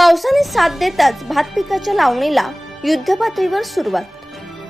पावसाने साथ देताच भात पिकाच्या लावणीला युद्धपातळीवर सुरुवात.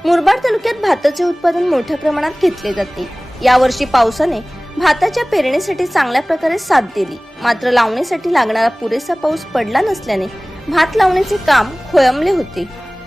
मुरबाड तालुक्यात भाताचे उत्पादन मोठ्या प्रमाणात घेतले जाते. यावर्षी पावसाने भाताच्या पेरणीसाठी चांगल्या प्रकारे साथ दिली. मात्र लावणीसाठी लागणारा पुरेसा पाऊस पडला नसल्याने भात लावणीचे काम खोळंबले होते.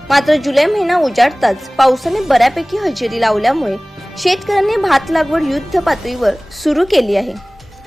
मात्र जुलै महिना उजाडताच पावसाने बऱ्यापैकी हजेरी लावल्यामुळे शेतकऱ्यांनी भात लागवड युद्ध पातळीवर सुरू केली आहे.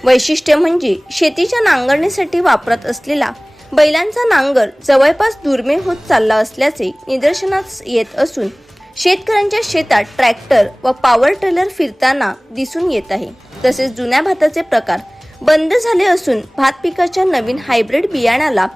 वैशिष्ट्य म्हणजे शेतीच्या नांगरणीसाठी वापरत असलेला बैलांचा नांगर जवळपास दुर्मिळ होत चालला असल्याचे निदर्शनास येत असून शेतकऱ्यांच्या शेतात ट्रॅक्टर व पॉवर ट्रेलर फिरताना दिसून येत आहे. तसेच जुन्या भाताचे प्रकार बंद झाले असून भात पिकाच्या नवीन हायब्रिड बियाण्याला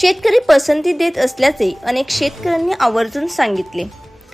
शेतकरी पसंती देत असल्याचे अनेक शेतकऱ्यांनी आवर्जून सांगितले.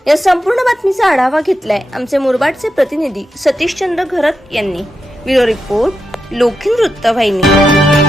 या संपूर्ण बातमीचा आढावा घेतलाय आमचे मुरबाडचे प्रतिनिधी सतीशचंद्र घरत यांनी. ब्युरो रिपोर्ट लोखिन वृत्तवाहिनी.